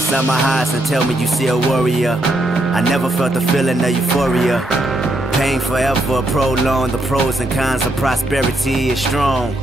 summer highs and tell me you see a warrior. I never felt the feeling of euphoria. Pain forever prolonged. The pros and cons of prosperity is strong.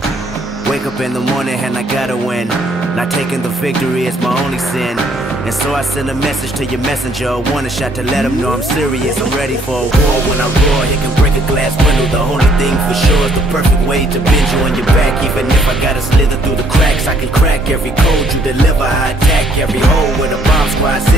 Wake up in the morning and I gotta win. Not taking the victory is my only sin. And so I send a message to your messenger. A warning shot to let him know I'm serious. I'm ready for a war. When I roar, it can break a glass window. The only thing for sure is the perfect way to bend you on your back. Even if I gotta slither through the cracks,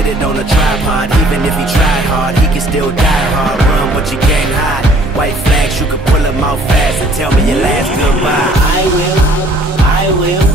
it on a tripod. Even if he tried hard, he can still die hard. Run, but you can't hide. White flags, you can pull them out fast and tell me your last goodbye. I will, I will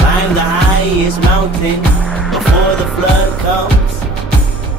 climb the highest mountain before the flood comes,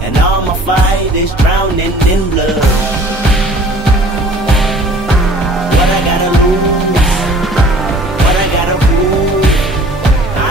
and all my fight is drowning in blood. What I gotta lose, what I gotta prove,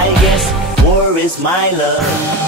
I guess war is my love.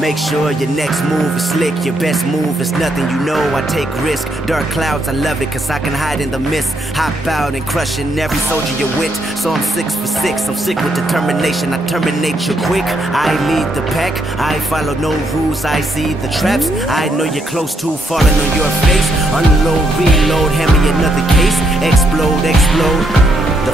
Make sure your next move is slick, your best move is nothing you know. I take risk, dark clouds, I love it, cause I can hide in the mist. Hop out and crushing every soldier you wit. So I'm six for six, I'm sick with determination. I terminate you quick. I lead the pack, I follow no rules, I see the traps. I know you're close to falling on your face. Unload, reload, hand me another case. Explode, explode. The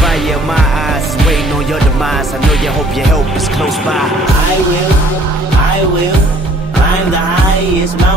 fire in my eyes is waiting on your demise. I know you hope your help is close by. I will,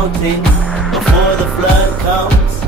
mountain before the flood comes,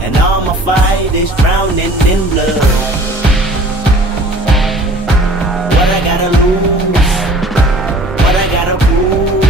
and all my fight is drowning in blood. What I gotta lose, what I gotta prove,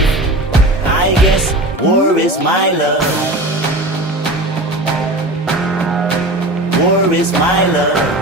I guess war is my love. War is my love.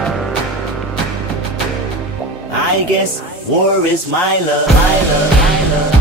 I guess war is my love, my love, my love.